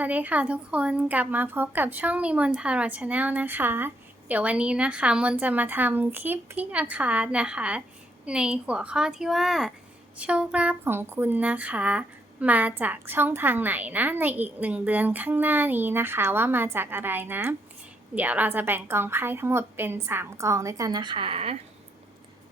วัสดีค่ะทุกคนกลับมาพบกับช่องมีมนทารอชาแนลนะคะ เดี๋ยววันนี้นะคะมนจะมาทำคลิปพิกอาคาดนะคะ ในหัวข้อที่ว่า โชคลาภของคุณนะคะ มาจากช่องทางไหนนะในอีกหนึ่งเดือนข้างหน้านี้นะคะว่ามาจากอะไรนะ เดี๋ยวเราจะแบ่งกองไพ่ทั้งหมดเป็น 3 กองด้วยกันนะคะ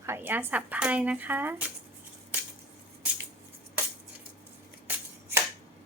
ขออนุญาตสับไพ่นะคะ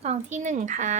กองที่หนึ่งค่ะ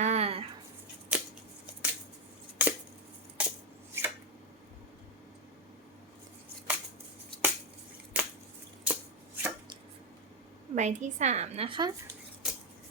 ใบที่สามนะคะ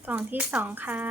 กล่องที่สองค่ะ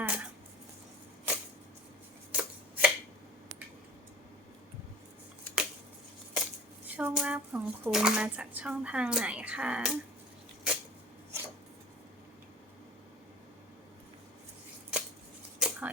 โชคลาภของคุณมาจากช่องทางไหนคะ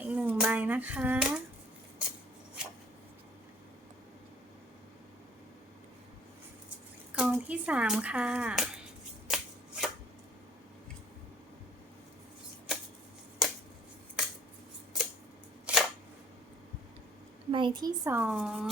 ออีกหนึ่งใบนะคะกองที่สามค่ะ ใบที่สอง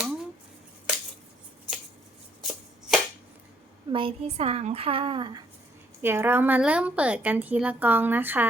ใบที่สามค่ะ เดี๋ยวเรามาเริ่มเปิดกันทีละกองนะคะ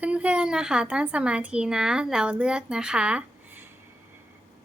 เพื่อนๆนะคะ ตั้งสมาธินะแล้วเลือกนะคะ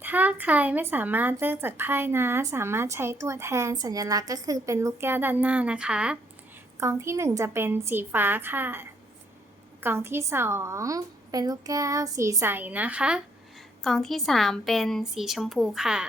ถ้าใครไม่สามารถเลือกจากไพ่นะ สามารถใช้ตัวแทนสัญลักษณ์ก็คือเป็นลูกแก้วด้านหน้านะคะ กองที่หนึ่งจะเป็นสีฟ้าค่ะ กองที่สองเป็นลูกแก้วสีใสนะคะ กองที่ 3 เป็นสีชมพูค่ะ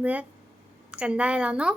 เลือกกันได้แล้วเนาะ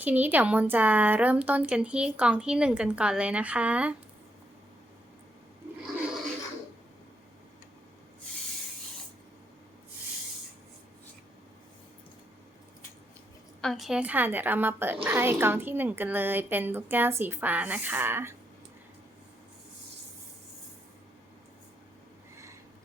ทีนี้เดี๋ยวมนจะเริ่มต้นกันที่กองที่ 1 กันก่อนเลยนะคะ โอเคค่ะ เดี๋ยวเรามาเปิดไพ่กองที่1กันเลย เป็นลูกแก้วสีฟ้านะคะ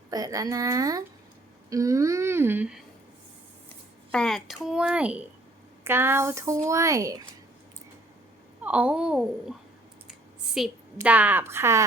เปิดแล้วนะ อืมแปดถ้วยเก้าถ้วย โอ้สิบดาบค่ะ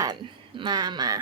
มามา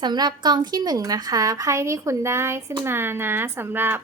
สำหรับกองที่หนึ่งนะคะ ไพ่ที่คุณได้ขึ้นมานะสำหรับ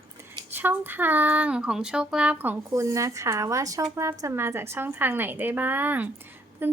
ช่องทางของโชคลาภของคุณนะคะ ว่าโชคลาภจะมาจากช่องทางไหนได้บ้าง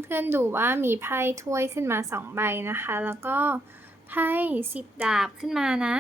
เพื่อนๆดูว่ามีไพ่ถ้วยขึ้นมาสองใบนะคะ แล้วก็ไพ่สิบดาบขึ้นมานะ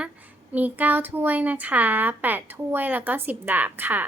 มี9ถ้วยนะคะ8ถ้วยแล้วก็10ดาบค่ะ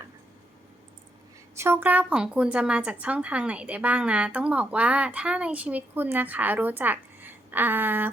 โชคลาภของคุณจะมาจากช่องทางไหนได้บ้างนะ ต้องบอกว่าถ้าในชีวิตคุณนะคะรู้จัก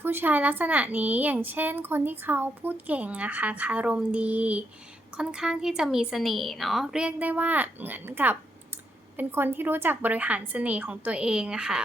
ผู้ชายลักษณะนี้อย่างเช่นคนที่เขาพูดเก่งนะคะคารมดี ค่อนข้างที่จะมีเสน่ห์เนาะเรียกได้ว่าเหมือนกับ เป็นคนที่รู้จักบริหารเสน่ห์ของตัวเองอะคะ่ะ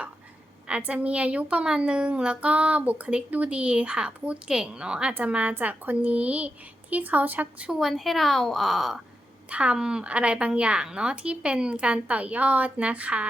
อาจจะมีอายุประมาณนึง แล้วก็บุคลิกดูดีค่ะพูดเก่งเนาะอาจจะมาจากคนนี้ที่เขาชักชวนให้เราเอ่อทำอะไรบางอย่างเนาะที่เป็นการต่อยอดนะคะ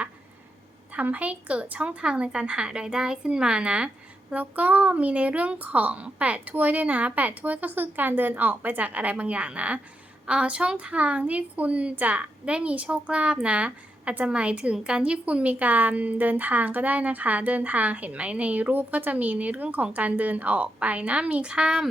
ทำให้เกิดช่องทางในการหารายได้ขึ้นมานะ แล้วก็มีในเรื่องของ 8 ถ้วยด้วยนะ 8 ถ้วยก็คือการเดินออกไปจากอะไรบางอย่างนะช่องทางที่คุณจะได้มีโชคลาภนะ อาจจะหมายถึงการที่คุณมีการเดินทางก็ได้นะคะ เดินทางเห็นไหมในรูปก็จะมีในเรื่องของการเดินออกไปนะ มีข้าม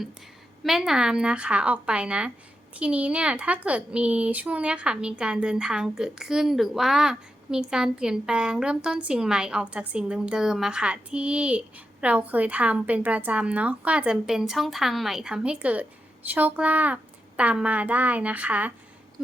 แม่น้ำนะคะออกไปนะ ทีนี้เนี่ยถ้าเกิดมีช่วงเนี้ยค่ะมีการเดินทางเกิดขึ้นหรือว่ามีการเปลี่ยนแปลงเริ่มต้นสิ่งใหม่ออกจากสิ่งเดิมๆมาค่ะที่ เราเคยทำเป็นประจำเนาะก็อาจจะเป็นช่องทางใหม่ทำให้เกิดโชคลาภตามมาได้นะคะ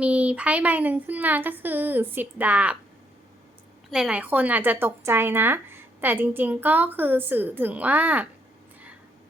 มีไพ่ใบหนึ่งขึ้นมาก็คือ 10 ดาบ หลายๆ คนอาจจะตกใจนะ แต่จริงๆก็คือสื่อถึงว่า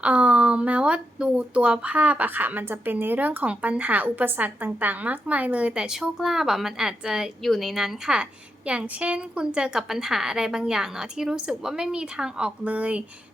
เออแม้ว่าดูตัวภาพอะค่ะ มันจะเป็นในเรื่องของปัญหาอุปสรรคต่างๆ มากมายเลย แต่โชคลาภอะมันอาจจะอยู่ในนั้นค่ะ อย่างเช่น คุณเจอกับปัญหาอะไรบางอย่างเนาะที่รู้สึกว่าไม่มีทางออกเลย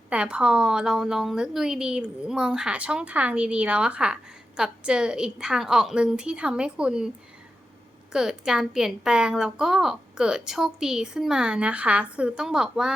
แต่พอเราลองนึกดูดีหรือมองหาช่องทางดีๆแล้วอะค่ะ กับเจออีกทางออกหนึ่งที่ทำให้คุณเกิดการเปลี่ยนแปลงแล้วก็เกิดโชคดีขึ้นมานะคะ คือต้องบอกว่า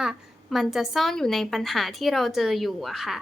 มันจะซ่อนอยู่ในปัญหาที่เราเจออยู่อะค่ะ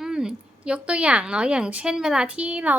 อืม ยกตัวอย่างเนาะ อย่างเช่นเวลาที่เรา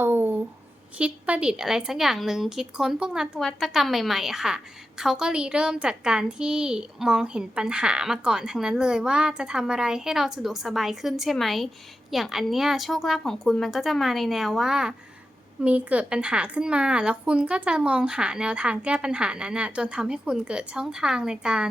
คิดประดิษฐ์อะไรสักอย่างหนึ่งคิดค้นพวกนวัตกรรมใหม่ๆค่ะ เขาก็รีเริ่มจากการที่มองเห็นปัญหามาก่อนทั้งนั้นเลยว่าจะทำอะไรให้เราสะดวกสบายขึ้นใช่ไหม อย่างอันเนี้ยโชคลาภของคุณมันก็จะมาในแนวว่า มีเกิดปัญหาขึ้นมา แล้วคุณก็จะมองหาแนวทางแก้ปัญหานั้นอะจนทำให้คุณเกิดช่องทางในการ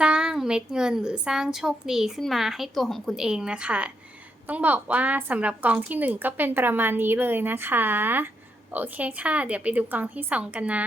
สร้างเม็ดเงินหรือสร้างโชคดีขึ้นมาให้ตัวของคุณเองนะคะ ต้องบอกว่าสำหรับกองที่หนึ่งก็เป็นประมาณนี้เลยนะคะ โอเคค่ะ เดี๋ยวไปดูกองที่สองกันนะ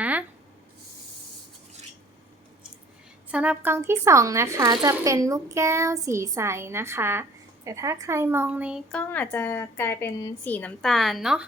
สำหรับกองที่สองนะคะจะเป็นลูกแก้วสีใสนะคะ แต่ถ้าใครมองในกล้องอาจจะกลายเป็นสีน้ำตาลเนาะ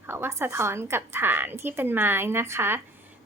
เพราะว่าสะท้อนกับฐานที่เป็นไม้นะคะ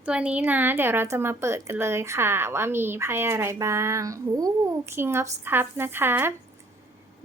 ตัวนี้นะเดี๋ยวเราจะมาเปิดกันเลยค่ะ ว่ามีไพ่อะไรบ้างหู King of Cups นะคะ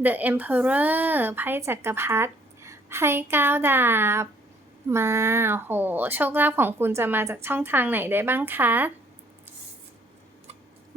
The Emperor ไพ่จักรพรรดิไพ่ก้าวดาบ มาโห โชคลาภของคุณจะมาจากช่องทางไหนได้บ้างคะ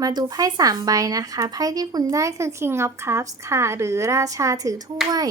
มาดูไพ่สามใบนะคะ ไพ่ที่คุณได้คือ King of Cups ค่ะ หรือราชาถือถ้วย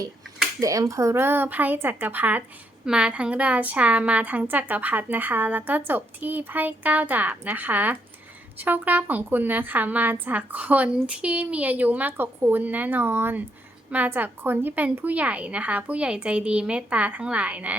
The Emperor ไพ่จักรพรรดิมาทั้งราชามาทั้งจักรพรรดินะคะ แล้วก็จบที่ไพ่เก้าดาบนะคะ โชคลาภของคุณนะคะมาจากคนที่มีอายุมากกว่าคุณแน่นอน มาจากคนที่เป็นผู้ใหญ่นะคะ ผู้ใหญ่ใจดีเมตตาทั้งหลายนะ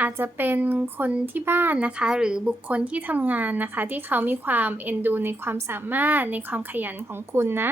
อาจจะเป็นคนที่บ้านนะคะ หรือบุคคลที่ทำงานนะคะ ที่เขามีความเอ็นดูในความสามารถในความขยันของคุณนะ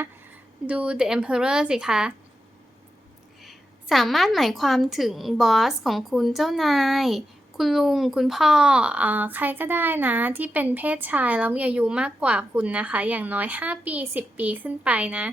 ดู The Emperor สิคะ สามารถหมายความถึงบอสของคุณเจ้านาย คุณลุง คุณพ่ออใครก็ได้นะ ที่เป็นเพศชายแล้วมีอายุมากกว่าคุณนะคะ อย่างน้อย 5 ปี 10 ปีขึ้นไปนะ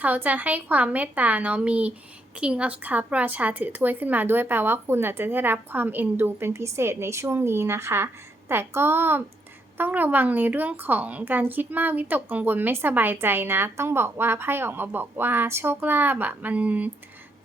เขาจะให้ความเมตตาเนาะมี King of Cup ราชาถือถ้วยขึ้นมาด้วยแปลว่าคุณอาจจะได้รับความเอ็นดูเป็นพิเศษในช่วงนี้นะคะ แต่ก็ต้องระวังในเรื่องของการคิดมากวิตกกังวลไม่สบายใจนะ ต้องบอกว่าไพ่ออกมาบอกว่าโชคลาภอะมัน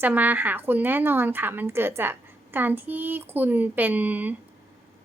จะมาหาคุณแน่นอนค่ะ มันเกิดจากการที่คุณเป็น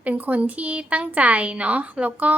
เป็นคนที่ตั้งใจเนาะแล้วก็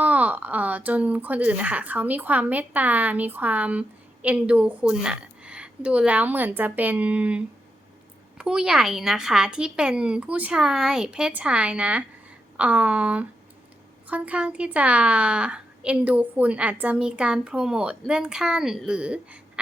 จนคนอื่นนะคะเขามีความเมตตา มีความเอ็นดูคุณอะดูแล้วเหมือนจะเป็นผู้ใหญ่นะคะที่เป็นผู้ชายเพศชายนะเอ่อค่อนข้างที่จะเอ็นดูคุณอาจจะมีการโปรโมทเลื่อนขั้น หรือ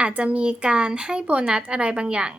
อาจจะมีการให้โบนัสอะไรบางอย่าง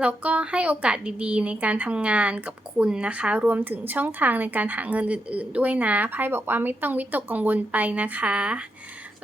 แล้วก็ให้โอกาสดีๆ ในการทำงานกับคุณนะคะ รวมถึงช่องทางในการหาเงินอื่น ๆ ด้วยนะไพ่บอกว่าไม่ต้องวิตกกังวลไปนะคะ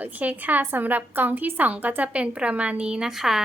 โอเคค่ะสำหรับกองที่ 2 ก็จะเป็นประมาณนี้นะคะ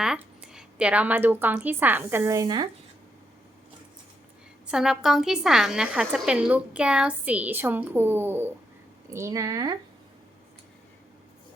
เดี๋ยวเรามาดูกองที่ 3 กันเลยนะสำหรับกองที่ 3 นะคะ จะเป็นลูกแก้วสีชมพูนี้นะ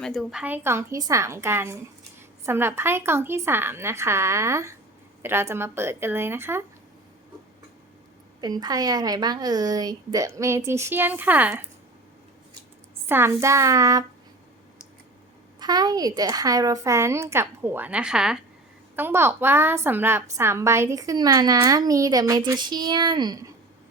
มาดูไพ่กองที่ 3 กันสำหรับไพ่กองที่ 3 นะคะ เดี๋ยวเราจะมาเปิดกันเลยนะคะ เป็นไพ่อะไรบ้างเอ่ย The Magician ค่ะสามดาบ ไพ่ The Hierophant กับหัวนะคะ ต้องบอกว่าสำหรับ 3 ใบที่ขึ้นมานะ มี The Magician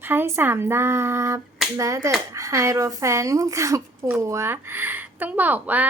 ไพ่สามดาบ และ The Hierophant กับหัว ต้องบอกว่า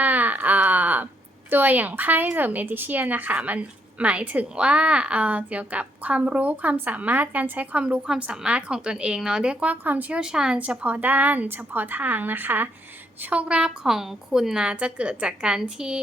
ตัวอย่างไพ่ The Magician นะคะ มันหมายถึงว่าเเกี่ยวกับความรู้ความสามารถการใช้ความรู้ความสามารถของตนเองเนาะเรียกว่าความเชี่ยวชาญเฉพาะด้านเฉพาะทางนะคะ โชคลาภของคุณนะจะเกิดจากการที่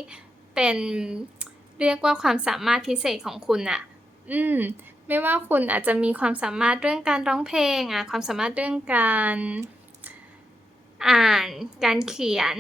เป็นเรียกว่าความสามารถพิเศษของคุณอะอืม ไม่ว่าคุณอาจจะมีความสามารถเรื่องการร้องเพลงอะความสามารถเรื่องการอ่าน การเขียน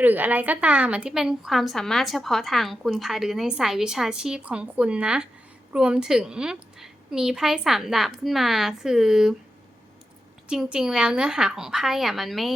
หรืออะไรก็ตามที่เป็นความสามารถเฉพาะทางคุณค่ะหรือในสายวิชาชีพของคุณนะ รวมถึงมีไพ่สามดาบขึ้นมาคือ จริง ๆ แล้วเนื้อหาของไพ่อะมันไม่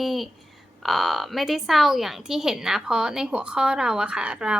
ไม่ได้เศร้าอย่างที่เห็นนะ เพราะในหัวข้อเราอะค่ะ เรา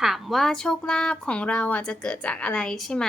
ถามว่าโชคลาภของเราอะจะเกิดจากอะไรใช่ไหม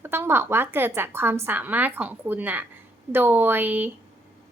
ก็ต้องบอกว่าเกิดจากความสามารถของคุณอะโดย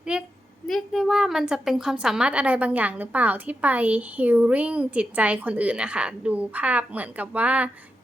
เรียกเรียกได้ว่ามันจะเป็นความสามารถอะไรบางอย่างหรือเปล่าที่ไป healing จิตใจคนอื่นนะคะ ดูภาพเหมือนกับว่า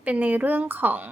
เป็นในเรื่องของ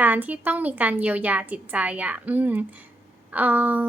การที่ต้องมีการเยียวยาจิตใจอะ่ะ อืม เออ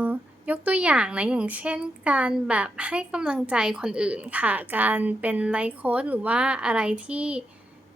ยกตัวอย่างนะ อย่างเช่นการแบบให้กำลังใจคนอื่นค่ะ การเป็นไลฟ์โค้ดหรือว่าอะไรที่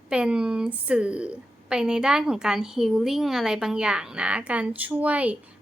เป็นสื่อไปในด้านของการ healing อะไรบางอย่างนะ การช่วย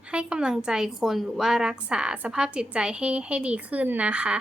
ให้กำลังใจคนหรือว่ารักษาสภาพจิตใจให้ให้ดีขึ้นนะคะ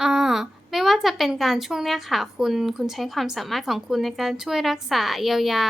อ่าไม่ว่าจะเป็นการช่วงเนี้ยค่ะ คุณคุณใช้ความสามารถของคุณในการช่วยรักษาเยียวยา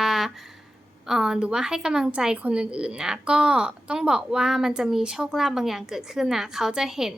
หรือว่าให้กำลังใจคนอื่นๆนะก็ต้องบอกว่ามันจะมีโชคลาภบางอย่างเกิดขึ้นนะเขาจะเห็น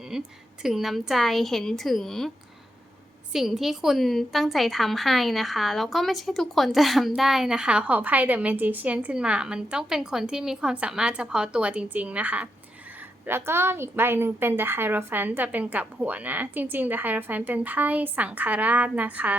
ถึงน้ำใจเห็นถึงสิ่งที่คุณตั้งใจทำให้นะคะ แล้วก็ไม่ใช่ทุกคนจะทำได้นะคะพอไพ่ The Magician ขึ้นมา มันต้องเป็นคนที่มีความสามารถเฉพาะตัวจริง ๆ นะคะ แล้วก็อีกใบหนึ่งเป็น The Hierophant แต่เป็นกับหัวนะ จริงๆ The Hierophant เป็นไพ่สังฆราชนะคะ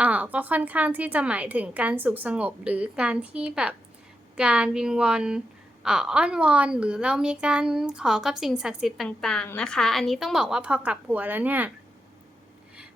อ่อก็ค่อนข้างที่จะหมายถึงการสุขสงบหรือการที่แบบการวิงวอนอ้อนวอนหรือเรามีการขอกับสิ่งศักดิ์สิทธิ์ต่างๆนะคะ อันนี้ต้องบอกว่าพอกลับหัวแล้วเนี่ย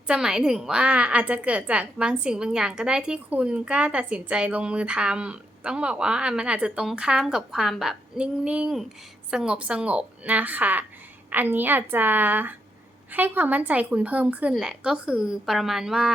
จะหมายถึงว่าอาจจะเกิดจากบางสิ่งบางอย่างก็ได้ที่คุณกล้าตัดสินใจลงมือทำต้องบอกว่ามันอาจจะตรงข้ามกับความแบบนิ่งๆ สงบสงบๆนะคะ อันนี้อาจจะให้ความมั่นใจคุณเพิ่มขึ้นแหละก็คือประมาณว่า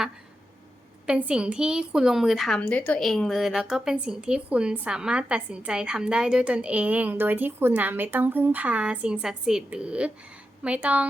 เป็นสิ่งที่คุณลงมือทำด้วยตัวเองเลย แล้วก็เป็นสิ่งที่คุณสามารถตัดสินใจทำได้ด้วยตนเอง โดยที่คุณนะไม่ต้องพึ่งพาสิ่งศักดิ์สิทธิ์หรือไม่ต้อง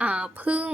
อพึ่ง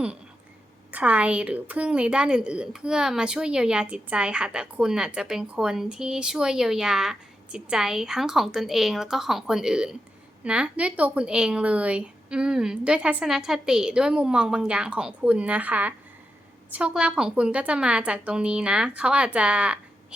ใครหรือพึ่งในด้านอื่น ๆ เพื่อมาช่วยเยียวยาจิตใจค่ะ แต่คุณน่ะจะเป็นคนที่ช่วยเยียวยาจิตใจทั้งของตนเองแล้วก็ของคนอื่นนะด้วยตัวคุณเองเลย อืม ด้วยทัศนคติด้วยมุมมองบางอย่างของคุณนะคะ โชคลาภของคุณก็จะมาจากตรงนี้นะ เขาอาจจะ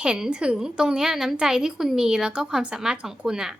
เห็นถึงตรงเนี้ยน้ำใจที่คุณมีแล้วก็ความสามารถของคุณอะ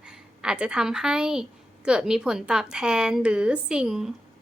อาจจะทำให้เกิดมีผลตอบแทนหรือสิ่ง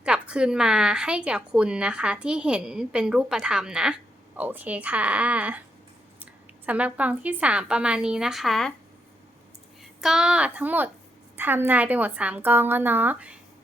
กลับคืนมาให้แก่คุณนะคะ ที่เห็นเป็นรูปธรรมนะ โอเคค่ะสำหรับกล่องที่ 3 ประมาณนี้นะคะ ก็ทั้งหมดทำนายไปหมด 3กองแล้วเนาะ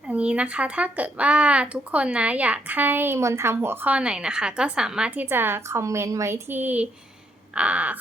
อันนี้นะคะถ้าเกิดว่าทุกคนนะอยากให้มนทำหัวข้อไหนนะคะ ก็สามารถที่จะคอมเมนต์ไว้ที่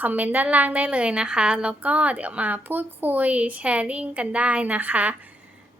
คอมเมนต์ด้านล่างได้เลยนะคะ แล้วก็เดี๋ยวมาพูดคุยแชร์ลิงกันได้นะคะ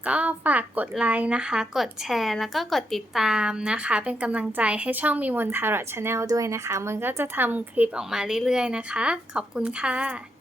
ก็ฝากกดไลค์นะคะ กดแชร์ แล้วก็กดติดตามนะคะ เป็นกำลังใจให้ช่องมีมนทารอ t ชาแนลด้วยนะคะ มันก็จะทำคลิปออกมาเรื่อยๆนะคะ ขอบคุณค่ะ